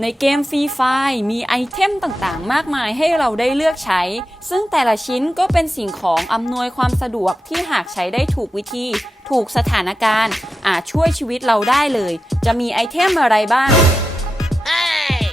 ในเกมฟรีไฟมีไอเทมต่างๆ มากมายให้เราได้เลือกใช้ ซึ่งแต่ละชิ้นก็เป็นสิ่งของอำนวยความสะดวกที่หากใช้ได้ถูกวิธี ถูกสถานการณ์ อาจช่วยชีวิตเราได้เลย จะมีไอเทมอะไรบ้าง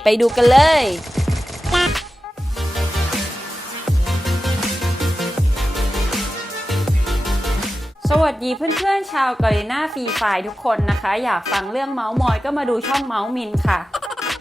ไปดูกันเลย สวัสดีเพื่อนๆ ชาวกอริน่าฟรีไฟทุกคนนะคะ อยากฟังเรื่องเมาส์มอยก็มาดูช่องเมาส์มินค่ะ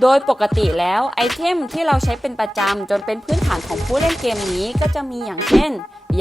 โดยปกติแล้วไอเทมที่เราใช้เป็นประจำจนเป็นพื้นฐานของผู้เล่นเกมนี้ก็จะมีอย่างเช่น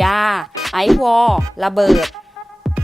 ยา ไอวอลระเบิด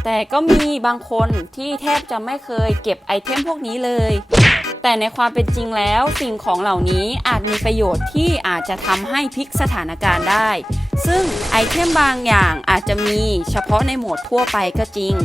แต่ก็มีบางคนที่แทบจะไม่เคยเก็บไอเทมพวกนี้เลย แต่ในความเป็นจริงแล้วสิ่งของเหล่านี้อาจมีประโยชน์ที่อาจจะทำให้พลิกสถานการณ์ได้ ซึ่งไอเทมบางอย่างอาจจะมีเฉพาะในโหมดทั่วไปก็จริง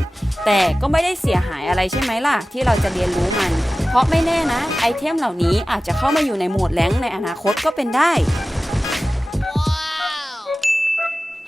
แต่ก็ไม่ได้เสียหายอะไรใช่ไหมล่ะ ที่เราจะเรียนรู้มัน เพราะไม่แน่นะ ไอเทมเหล่านี้อาจจะเข้ามาอยู่ในโหมดแรงค์ในอนาคตก็เป็นได้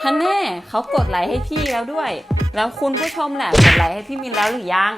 ฮันแน่เขากดไลค์ให้พี่แล้วด้วย แล้วคุณผู้ชมแหละกดไลค์ให้พี่มินแล้วหรือยัง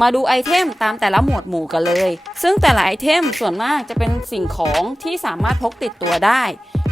มาดูไอเทมตามแต่ละหมวดหมู่กันเลย ซึ่งแต่ละไอเทมส่วนมากจะเป็นสิ่งของที่สามารถพกติดตัวได้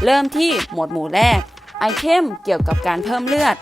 เริ่มที่หมวดหมู่แรก ไอเทมเกี่ยวกับการเพิ่มเลือด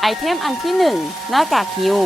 ไอเทมอันที่ 1 หน้ากากฮิว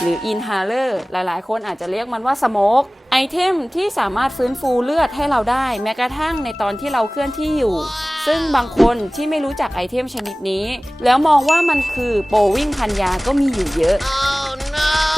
หรืออินฮาเลอร์หลายๆ คนอาจจะเรียกมันว่าสโมกไอเทมที่สามารถฟื้นฟูเลือดให้เราได้ แม้กระทั่งในตอนที่เราเคลื่อนที่อยู่ ซึ่งบางคนที่ไม่รู้จักไอเทมชนิดนี้ แล้วมองว่ามันคือโปรวิ่งพันยาก็มีอยู่เยอะ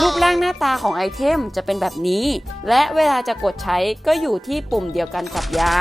รูปร่างหน้าตาของไอเทมจะเป็นแบบนี้ และเวลาจะกดใช้ก็อยู่ที่ปุ่มเดียวกันกับยา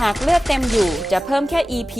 หากเลือดเต็มอยู่จะเพิ่มแค่ EP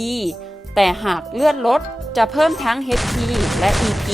แต่หากเลือดลดจะเพิ่มทั้ง HP และ EP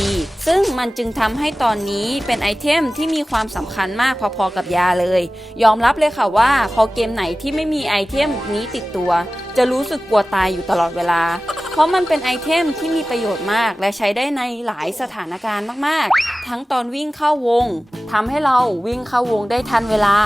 ซึ่งมันจึงทำให้ตอนนี้เป็นไอเทมที่มีความสำคัญมากพอๆกับยาเลย ยอมรับเลยค่ะว่าพอเกมไหนที่ไม่มีไอเทมนี้ติดตัว จะรู้สึกกลัวตายอยู่ตลอดเวลา เพราะมันเป็นไอเทมที่มีประโยชน์มาก และใช้ได้ในหลายสถานการณ์มากๆ ทั้งตอนวิ่งเข้าวงทำให้เราวิ่งเข้าวงได้ทันเวลา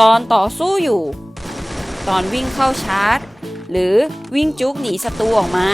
ตอนต่อสู้อยู่ ตอนวิ่งเข้าชาร์จ หรือวิ่งจุกหนีศัตรูออกมา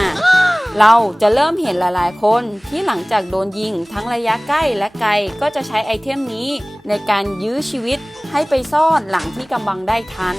เราจะเริ่มเห็นหลายๆ คนที่หลังจากโดนยิงทั้งระยะใกล้และไกลก็จะใช้ไอเทมนี้ในการยื้อชีวิตให้ไปซ่อนหลังที่กำบังได้ทัน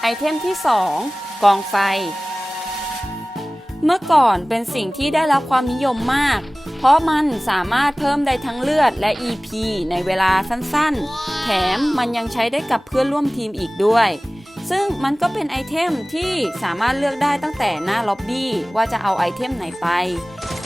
ไอเทมที่ 2 กองไฟ เมื่อก่อนเป็นสิ่งที่ได้รับความนิยมมาก เพราะมันสามารถเพิ่มได้ทั้งเลือดและ EP ในเวลาสั้นๆ แถมมันยังใช้ได้กับเพื่อนร่วมทีมอีกด้วย ซึ่งมันก็เป็นไอเทมที่สามารถเลือกได้ตั้งแต่หน้าล็อบบี้ว่าจะเอาไอเทมไหนไป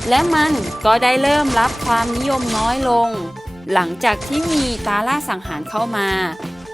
และมันก็ได้เริ่มรับความนิยมน้อยลง หลังจากที่มีตาล่าสังหารเข้ามา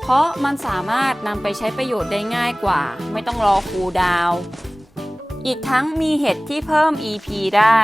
เพราะมันสามารถนำไปใช้ประโยชน์ได้ง่ายกว่า ไม่ต้องรอคูดาว อีกทั้งมีเห็ดที่เพิ่ม EP ได้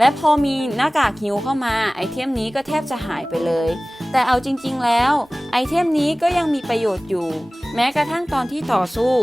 และพอมีหน้ากากฮิวเข้ามาไอเทมนี้ก็แทบจะหายไปเลย แต่เอาจริงๆแล้ว ไอเทมนี้ก็ยังมีประโยชน์อยู่ แม้กระทั่งตอนที่ต่อสู้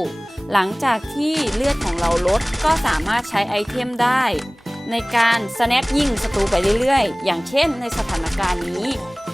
หลังจากที่เลือดของเราลดก็สามารถใช้ไอเทมได้ ในการสแนปยิงศัตรูไปเรื่อยๆ อย่างเช่นในสถานการณ์นี้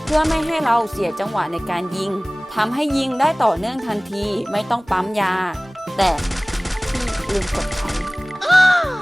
เพื่อไม่ให้เราเสียจังหวะในการยิงทำให้ยิงได้ต่อเนื่องทันทีไม่ต้องปั๊มยา แต่ที่ลืมกดใช้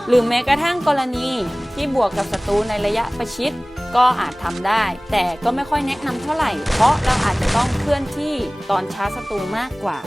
หรือแม้กระทั่งกรณีที่บวกกับศัตรูในระยะประชิดก็อาจทำได้ แต่ก็ไม่ค่อยแนะนำเท่าไหร่ เพราะเราอาจจะต้องเคลื่อนที่ตอนช้าศัตรูมากกว่า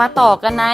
มาต่อกันใน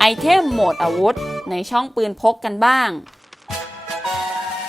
ไอเทมโหมดอาวุธ ในช่องปืนพกกันบ้าง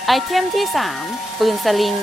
ไอเทมที่ 3 ปืนสลิง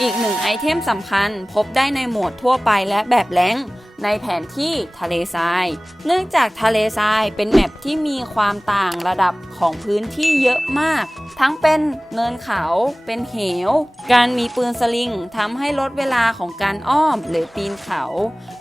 อีกหนึ่งไอเทมสำคัญพบได้ในโหมดทั่วไปและแบบแรงในแผนที่ทะเลทราย เนื่องจากทะเลทรายเป็นแมปที่มีความต่างระดับของพื้นที่เยอะมาก ทั้งเป็นเนินเขา เป็นเหว การมีปืนสลิงทำให้ลดเวลาของการอ้อมหรือปีนเขา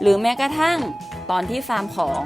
หรือแม้กระทั่งตอนที่ฟาร์มของ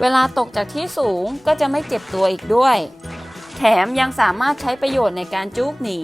เวลาตกจากที่สูงก็จะไม่เจ็บตัวอีกด้วย แถมยังสามารถใช้ประโยชน์ในการจุกหนี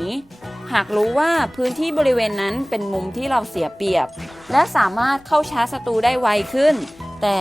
หากรู้ว่าพื้นที่บริเวณนั้นเป็นมุมที่เราเสียเปรียบ และสามารถเข้าชาร์จศัตรูได้ไวขึ้น แต่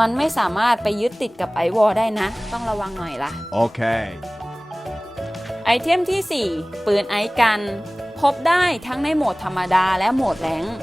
มันไม่สามารถไปยึดติดกับไอวอลได้นะ ต้องระวังหน่อยล่ะ Okay. ไอเทมที่ 4 ปืนไอกันพพบได้ทั้งในโหมดธรรมดาและโหมดแรงค์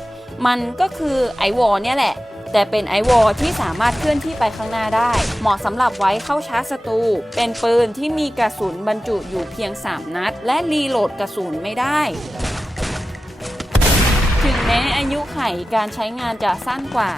มันก็คือไอวอลเนี่ยแหละ แต่เป็นไอวอลที่สามารถเคลื่อนที่ไปข้างหน้าได้ เหมาะสำหรับไว้เข้าชาร์จศัตรู เป็นปืนที่มีกระสุนบรรจุอยู่เพียง 3 นัด และรีโหลดกระสุนไม่ได้ ถึงแม้อายุไขการใช้งานจะสั้นกว่า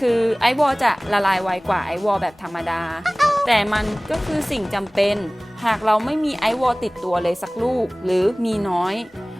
คือไอวอลจะละลายไวกว่าไอวอลแบบธรรมดา แต่มันก็คือสิ่งจำเป็น หากเราไม่มีไอวอลติดตัวเลยสักลูก หรือมีน้อย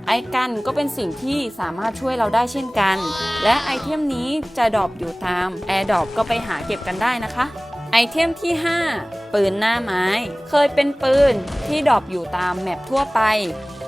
ไอกันก็เป็นสิ่งที่สามารถช่วยเราได้เช่นกัน และไอเทมนี้จะดรอปอยู่ตามแอร์ดรอปก็ไปหาเก็บกันได้นะคะ ไอเทมที่ 5 ปืนหน้าไม้ เคยเป็นปืนที่ดรอปอยู่ตามแมปทั่วไป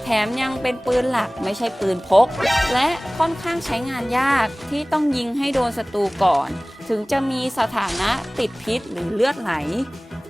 แถมยังเป็นปืนหลักไม่ใช่ปืนพก และค่อนข้างใช้งานยากที่ต้องยิงให้โดนศัตรูก่อน ถึงจะมีสถานะติดพิษหรือเลือดไหล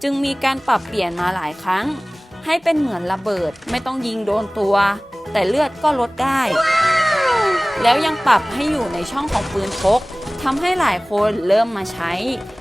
จึงมีการปรับเปลี่ยนมาหลายครั้ง ให้เป็นเหมือนระเบิดไม่ต้องยิงโดนตัว แต่เลือดก็ลดได้ แล้วยังปรับให้อยู่ในช่องของปืนพกทำให้หลายคนเริ่มมาใช้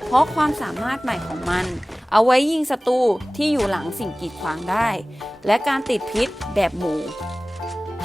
เพราะความสามารถใหม่ของมัน เอาไว้ยิงศัตรูที่อยู่หลังสิ่งกีดขวางได้ และการติดพิษแบบหมู่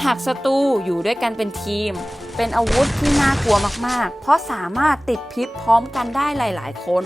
หากศัตรูอยู่ด้วยกันเป็นทีม เป็นอาวุธที่น่ากลัวมากๆ เพราะสามารถติดพิษพร้อมกันได้หลาย ๆ คน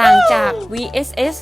ต่างจาก VSS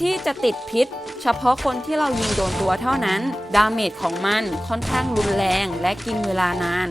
ที่จะติดพิษ เฉพาะคนที่เรายิงโดนตัวเท่านั้น ดาเมจของมันค่อนข้างรุนแรงและกินเวลานาน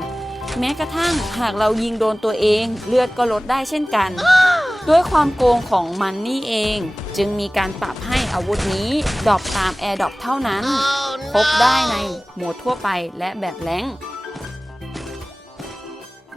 แม้กระทั่งหากเรายิงโดนตัวเอง เลือดก็ลดได้เช่นกัน ด้วยความโกงของมันนี่เอง จึงมีการปรับให้อาวุธนี้ดรอปตามแอร์ดรอปเท่านั้น พบได้ในโหมดทั่วไปและแบบแรง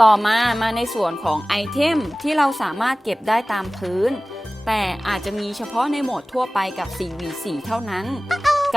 ต่อมามาในส่วนของไอเทมที่เราสามารถเก็บได้ตามพื้น แต่อาจจะมีเฉพาะในโหมดทั่วไปกับ 4v4 เท่านั้น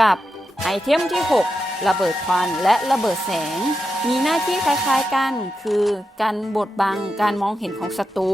กับไอเทมที่ 6 ระเบิดควันและระเบิดแสง มีหน้าที่คล้ายๆกัน คือการบดบังการมองเห็นของศัตรู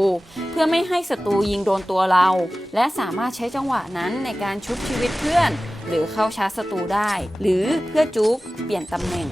เพื่อไม่ให้ศัตรูยิงโดนตัวเรา และสามารถใช้จังหวะนั้นในการชุบชีวิตเพื่อน หรือเข้าชาร์จศัตรูได้ หรือเพื่อจุกเปลี่ยนตำแหน่ง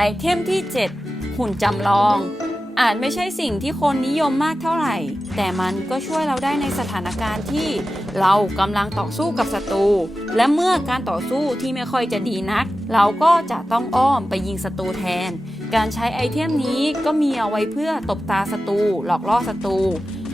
ไอเทมที่ 7 หุ่นจำลอง อาจไม่ใช่สิ่งที่คนนิยมมากเท่าไหร่ แต่มันก็ช่วยเราได้ในสถานการณ์ที่เรากำลังต่อสู้กับศัตรู และเมื่อการต่อสู้ที่ไม่ค่อยจะดีนัก เราก็จะต้องอ้อมไปยิงศัตรูแทน การใช้ไอเทมนี้ก็มีเอาไว้เพื่อตบตาศัตรูหลอกล่อศัตรู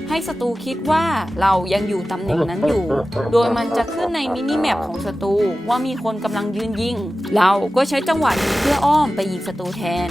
ให้ศัตรูคิดว่าเรายังอยู่ตำแหน่งนั้นอยู่ โดยมันจะขึ้นในมินิแมปของศัตรูว่ามีคนกำลังยืนยิง เราก็ใช้จังหวะนี้เพื่ออ้อมไปยิงศัตรูแทน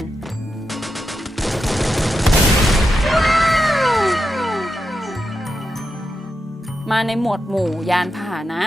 มาในหมวดหมู่ยานพาหนะ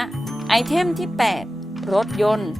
ไอเทมที่ 8 รถยนต์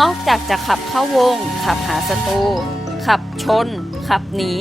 นอกจากจะขับเข้าวง ขับหาศัตรูขับชน ขับหนี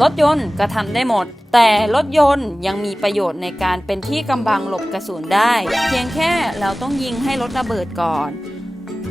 รถยนต์ก็ทำได้หมด แต่รถยนต์ยังมีประโยชน์ในการเป็นที่กำบังหลบกระสุนได้ เพียงแค่เราต้องยิงให้รถระเบิดก่อน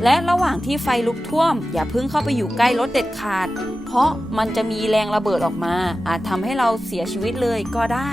และระหว่างที่ไฟลุกท่วม อย่าเพิ่งเข้าไปอยู่ใกล้รถเด็ดขาด เพราะมันจะมีแรงระเบิดออกมา อาจทำให้เราเสียชีวิตเลยก็ได้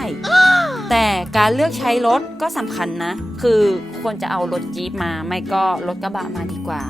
แต่การเลือกใช้รถก็สำคัญนะ คือควรจะเอารถจี๊ปมา ไม่ก็รถกระบะมาดีกว่า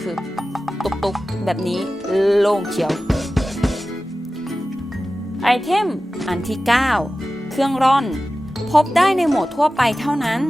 คือตุกๆแบบนี้โล่งเฉียว ไอเทม อันที่ 9 เครื่องร่อน พบได้ในโหมดทั่วไปเท่านั้น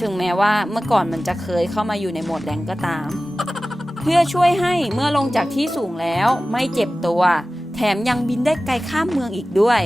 ถึงแม้ว่าเมื่อก่อนมันจะเคยเข้ามาอยู่ในโหมดแรงก็ตาม เพื่อช่วยให้เมื่อลงจากที่สูงแล้วไม่เจ็บตัว แถมยังบินได้ไกลข้ามเมืองอีกด้วย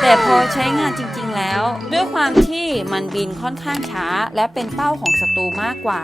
แต่พอใช้งานจริงๆแล้ว ด้วยความที่มันบินค่อนข้างช้า และเป็นเป้าของศัตรูมากกว่า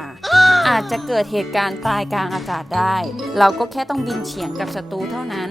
อาจจะเกิดเหตุการณ์ตายกลางอากาศได้ เราก็แค่ต้องบินเฉียงกับศัตรูเท่านั้น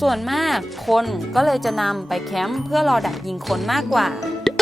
ส่วนมากคนก็เลยจะนำไปแคมป์เพื่อรอดักยิงคนมากกว่า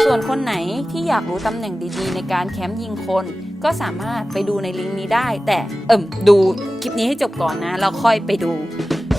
ส่วนคนไหนที่อยากรู้ตำแหน่งดีๆ ในการแคมป์ยิงคน ก็สามารถไปดูในลิงก์นี้ได้ แต่เอิ่มดูคลิปนี้ให้จบก่อนนะเราค่อยไปดู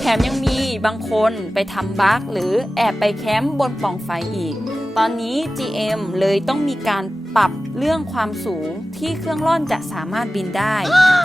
แถมยังมีบางคนไปทำบั๊กหรือแอบไปแคมป์บนปล่องไฟอีก ตอนนี้ GM เลยต้องมีการ ปรับเรื่องความสูงที่เครื่องร่อนจะสามารถบินได้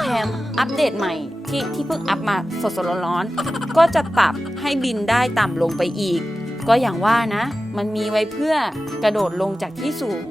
แถมอัปเดตใหม่ที่ที่เพิ่งอัปมาสดๆร้อนๆก็จะปรับให้บินได้ต่ำลงไปอีก ก็อย่างว่านะ มันมีไว้เพื่อกระโดดลงจากที่สูง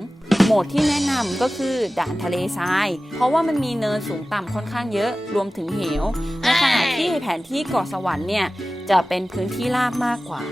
โหมดที่แนะนำก็คือด่านทะเลทราย เพราะว่ามันมีเนินสูงต่ำค่อนข้างเยอะรวมถึงเหว ในขณะที่แผนที่เกาะสวรรค์เนี่ยจะเป็นพื้นที่ราบมากกว่า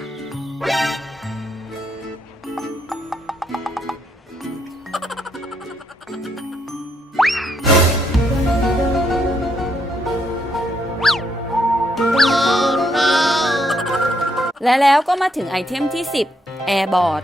และแล้วก็มาถึงไอเทมที่ 10 Airboard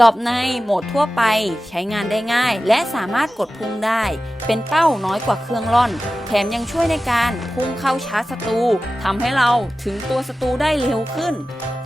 ดอปในโหมดทั่วไปใช้งานได้ง่าย และสามารถกดพุ่งได้ เป็นเป้าน้อยกว่าเครื่องร่อน แถมยังช่วยในการพุ่งเข้าชาร์จศัตรูทำให้เราถึงตัวศัตรูได้เร็วขึ้น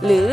หรือ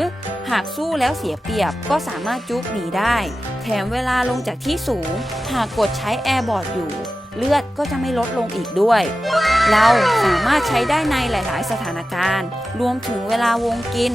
หากสู้แล้วเสียเปรียบก็สามารถจุกหนีได้ แถมเวลาลงจากที่สูง หากกดใช้แอร์บอร์ดอยู่ เลือดก็จะไม่ลดลงอีกด้วย เราสามารถใช้ได้ในหลาย ๆ สถานการณ์ รวมถึงเวลาวงกิน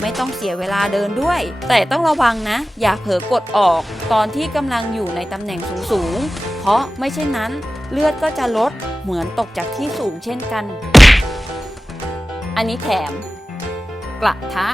ไม่ต้องเสียเวลาเดินด้วย แต่ต้องระวังนะ อย่าเผลอกดออก ตอนที่กำลังอยู่ในตำแหน่งสูงๆ เพราะไม่เช่นนั้น เลือดก็จะลดเหมือนตกจากที่สูงเช่นกัน อันนี้แถม กระทะ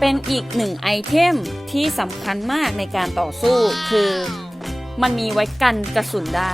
เป็นอีกหนึ่งไอเทมที่สำคัญมากในการต่อสู้คือมันมีไว้กันกระสุนได้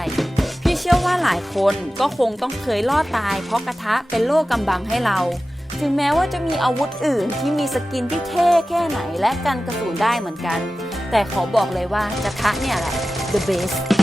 พี่เชื่อว่าหลายคนก็คงต้องเคยรอดตายเพราะกระทะเป็นโล่กำบังให้เรา ถึงแม้ว่าจะมีอาวุธอื่นที่มีสกินที่เท่แค่ไหนและกันกระสุนได้เหมือนกัน แต่ขอบอกเลยว่า กระทะเนี่ยแหละ the best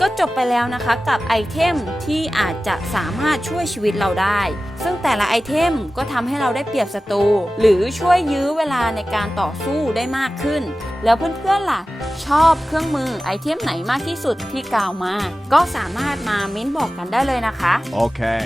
ก็จบไปแล้วนะคะกับไอเทมที่อาจจะสามารถช่วยชีวิตเราได้ ซึ่งแต่ละไอเทมก็ทำให้เราได้เปรียบศัตรูหรือช่วยยื้อเวลาในการต่อสู้ได้มากขึ้น แล้วเพื่อนๆล่ะ ชอบเครื่องมือไอเทมไหนมากที่สุดที่กล่าวมา ก็สามารถมาเม้นบอกกันได้เลยนะคะ Okay.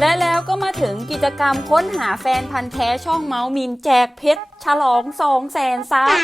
และแล้วก็มาถึงกิจกรรมค้นหาแฟนพันธ์แท้ช่องเมาส์มินแจกเพชรฉลอง2 0 0แสนซับ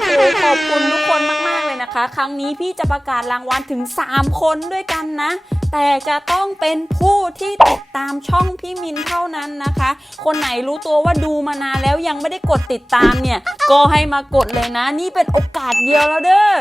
โอ้โหขอบคุณทุกคนมาก ๆ เลยนะคะ ครั้งนี้พี่จะประกาศรางวัลถึง 3 คนด้วยกันนะ แต่จะต้องเป็นผู้ที่ติดตามช่องพี่มินเท่านั้นนะคะ คนไหนรู้ตัวว่าดูมานานแล้วยังไม่ได้กดติดตามเนี่ย ก็ให้มากดเลยนะ นี่เป็นโอกาสเดียวแล้วเด้อ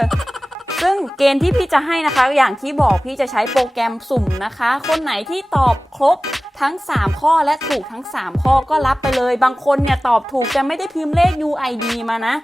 ซึ่งเกณฑ์ที่พี่จะให้นะคะ อย่างที่บอกพี่จะใช้โปรแกรมสุ่มนะคะ คนไหนที่ตอบครบ ทั้ง 3 ข้อและถูกทั้ง 3 ข้อก็รับไปเลย บางคนเนี่ยตอบถูกแต่ไม่ได้พิมพ์เลข UID มานะ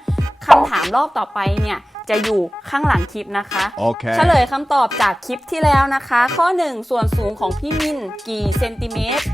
คำถามรอบต่อไปเนี่ยจะอยู่ข้างหลังคลิปนะคะ Okay. เฉลยคำตอบจากคลิปที่แล้วนะคะ ข้อ 1 ส่วนสูงของพี่มินกี่เซนติเมตร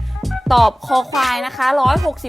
ตอบคอควายนะคะ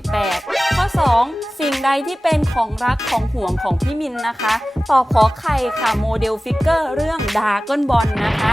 168 ข้อ 2 สิ่งใดที่เป็นของรักของห่วงของพี่มินนะคะ ตอบขอไข่ค่ะโมเดลฟิกเกอร์เรื่องดาร์กบอลนะคะ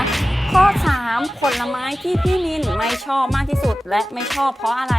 ข้อ 3 ผลไม้ที่พี่มินไม่ชอบมากที่สุด และไม่ชอบเพราะอะไร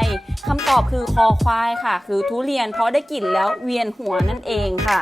คำตอบคือคอควายค่ะ คือทุเรียนเพราะได้กลิ่นแล้วเวียนหัวนั่นเองค่ะ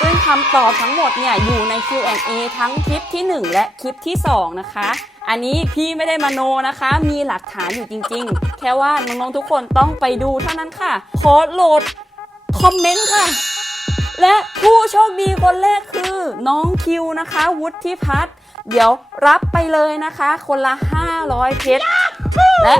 ซึ่งคำตอบทั้งหมดเนี่ยอยู่ใน Q&A ทั้งคลิปที่ 1 และคลิปที่ 2 นะคะ อันนี้พี่ไม่ได้มาโนนะคะ มีหลักฐานอยู่จริงๆ แค่ว่าน้องๆทุกคนต้องไปดูเท่านั้นค่ะขอโหลดคอมเมนต์ค่ะ และผู้โชคดีคนแรกคือ น้องคิวนะคะ วุฒิพัฒน์เดี๋ยวรับไปเลยนะคะ คนละ 500 เพชรและ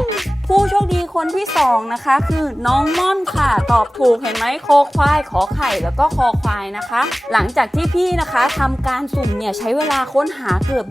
ผู้โชคดีคนที่ 2 นะคะ คือน้องม่อนค่ะ ตอบถูกเห็นไหมคอควาย ขอไข่แล้วก็คอควายนะคะ หลังจากที่พี่นะคะทำการสุ่มเนี่ยใช้เวลาค้นหาเกือบ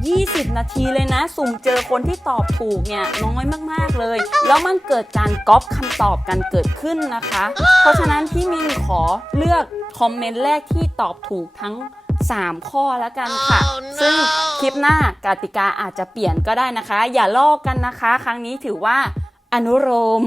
20 นาทีเลยนะ สุ่มเจอคนที่ตอบถูกเนี่ยน้อยมากๆเลย แล้วมันเกิดการก๊อปคำตอบกันเกิดขึ้นนะคะ เพราะฉะนั้นพี่มินขอเลือกคอมเมนต์แรกที่ตอบถูกทั้ง 3 ข้อแล้วกันค่ะซึ่งคลิปหน้ากติกาอาจจะเปลี่ยนก็ได้นะคะ อย่าลอกกันนะคะ ครั้งนี้ถือว่าอนุโลม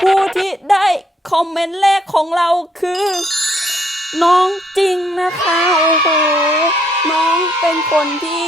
ผู้ที่ได้คอมเมนต์แรกของเราคือ น้องจริงนะคะ โอ้โห น้องเป็นคนที่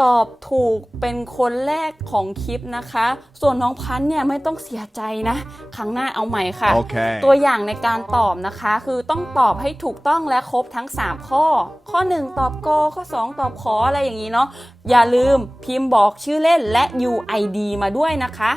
ตอบถูกเป็นคนแรกของคลิปนะคะ ส่วนน้องพันธุ์เนี่ยไม่ต้องเสียใจนะ ครั้งหน้าเอาใหม่ค่ะ Okay. ตัวอย่างในการตอบนะคะ คือต้องตอบให้ถูกต้องและครบทั้ง 3 ข้อ ข้อ 1 ตอบกข้อ 2 ตอบขออะไรอย่างนี้เนาะอย่าลืมพิมพ์บอกชื่อเล่นและ UID มาด้วยนะคะ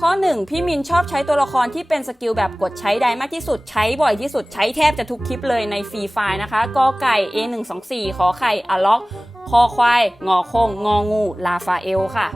ข้อ 1 พี่มินชอบใช้ตัวละครที่เป็นสกิลแบบกดใช้ได้มากที่สุดใช้บ่อยที่สุดใช้แทบจะทุกคลิปเลยในฟรีไฟล์นะคะกอไก่ A124 ขอไข่อะล็อก คอควาย งอคง งองู ลาฟาเอลค่ะ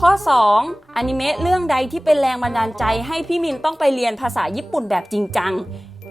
ข้อ 2. อนิเมะเรื่องใดที่เป็นแรงบันดาลใจให้พี่มินต้องไปเรียนภาษาญี่ปุ่นแบบจริงจัง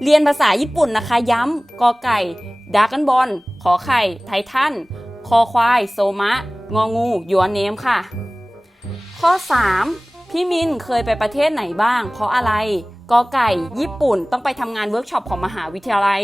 เรียนภาษาญี่ปุ่นนะคะ ย้ำกอไก่ดาร์กันบอล ขอไข่ ไททัน คอควาย โซมะ งองู ยัวเนมค่ะ ข้อ 3. พี่มินเคยไปประเทศไหนบ้าง เพราะอะไร กอไก่ ญี่ปุ่นต้องไปทำงานเวิร์กช็อปของมหาวิทยาลัย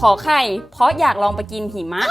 ขอไข่ เพราะอยากลองไปกินหิมะ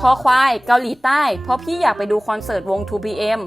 คอควาย เกาหลีใต้ เพราะพี่อยากไปดูคอนเสิร์ตวง 2PM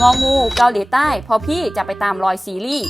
งองูเกาหลีใต้ เพราะพี่จะไปตามรอยซีรีส์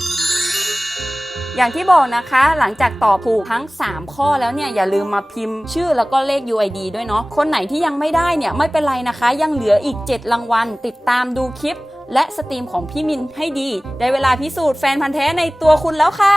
อย่างที่บอกนะคะ หลังจากตอบถูกทั้ง 3 ข้อแล้วเนี่ย อย่าลืมมาพิมพ์ชื่อแล้วก็เลข UID ด้วยเนาะคนไหนที่ยังไม่ได้เนี่ย ไม่เป็นไรนะคะ ยังเหลืออีก 7 รางวัล ติดตามดูคลิป และสตรีมของพี่มินให้ดี ได้เวลาพิสูจน์แฟนพันธ์แท้ในตัวคุณแล้วค่ะ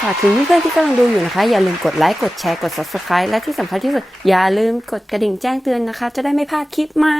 ฝากถึงเพื่อนๆที่กำลังดูอยู่นะคะ อย่าลืมกดไลค์ กดแชร์ กด subscribe และที่สำคัญที่สุด อย่าลืมกดกระดิ่งแจ้งเตือนนะคะ จะได้ไม่พลาดคลิปใหม่